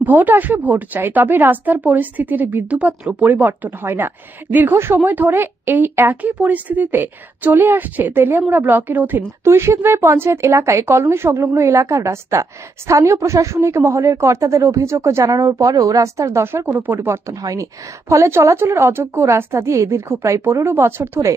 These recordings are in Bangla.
ভোট আসে, ভোট চাই তবে রাস্তার পরিস্থিতির বিদ্যুপাত্র পরিবর্তন হয় না। দীর্ঘ সময় ধরে এই একই পরিস্থিতিতে চলে আসছে তেলিয়ামুড়া ব্লকের অধীন তুইশিদবাই পঞ্চায়েত এলাকায় কলোনি সংলগ্ন এলাকার রাস্তা। স্থানীয় প্রশাসনিক মহলের কর্তাদের অভিযোগ জানানোর পরেও রাস্তার দশার কোনো পরিবর্তন হয়নি। ফলে চলাচলের অযোগ্য রাস্তা দিয়ে দীর্ঘ প্রায় পনেরো বছর ধরে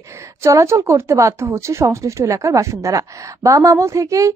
চলাচল করতে বাধ্য হচ্ছে সংশ্লিষ্ট এলাকার বাসিন্দারা। বাম আমল থেকেই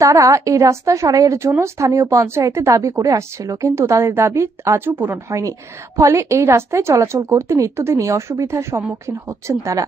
তারা এই রাস্তা সারাইয়ের জন্য স্থানীয় পঞ্চায়েতে দাবি করে আসছিল, কিন্তু তাদের দাবি আজও পূরণ হয়নি। ফলে এই রাস্তায় চলাচল করতে নিত্যদিনই অসুবিধার সম্মুখীন হচ্ছেন তারা।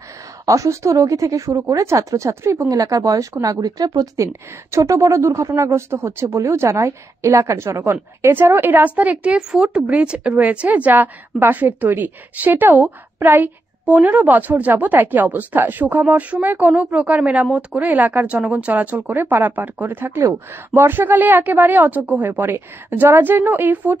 অসুস্থ রোগী থেকে শুরু করে ছাত্রছাত্রী এবং এলাকার বয়স্ক নাগরিকরা প্রতিদিন ছোট বড় দুর্ঘটনাগ্রস্ত হচ্ছে বলেও জানায় এলাকার জনগণ। এছাড়াও এই রাস্তার একটি ফুট ব্রিজ রয়েছে যা বাঁশের তৈরি। সেটাও প্রায় পনেরো বছর যাবৎ একই অবস্থা। শুখা মরশুমে কোনো প্রকার মেরামত করে এলাকার জনগণ চলাচল করে পারাপার করে থাকলেও বর্ষাকালে একেবারে অযোগ্য হয়ে পড়ে। জরাজীর্ণ এই ফুট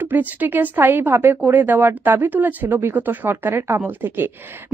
ব্রিজটিকে স্থায়ীভাবে করে দেওয়ার দাবি তুলেছিল বিগত সরকারের আমল থেকে।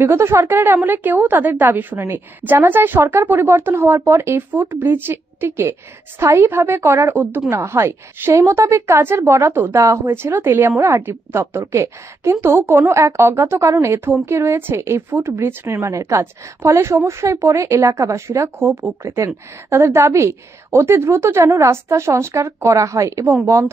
বিগত সরকারের আমলে কেউ তাদের দাবি শুনেনি। জানা যায়, সরকার পরিবর্তন হওয়ার পর এই ফুট ব্রিজ টিকে স্থায়ীভাবে করার উদ্যোগ নেওয়া হয়। সেই মোতাবেক কাজের বরাত দেওয়া হয়েছিল তেলিয়ামুড়া আরডি দপ্তরকে। কিন্তু কোনো এক অজ্ঞাত কারণে থমকে রয়েছে এই ফুট ব্রিজ নির্মাণের কাজ। ফলে সমস্যায় পড়ে এলাকাবাসীরা ক্ষোভ উকড়েতেন তাদের দাবি, অতি দ্রুত যেন রাস্তা সংস্কার করা হয় এবং বন্ধ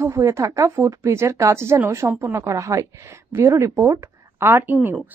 হয়ে থাকা ফুট ব্রিজের কাজ যেন সম্পন্ন করা হয়। Bureau report R E news.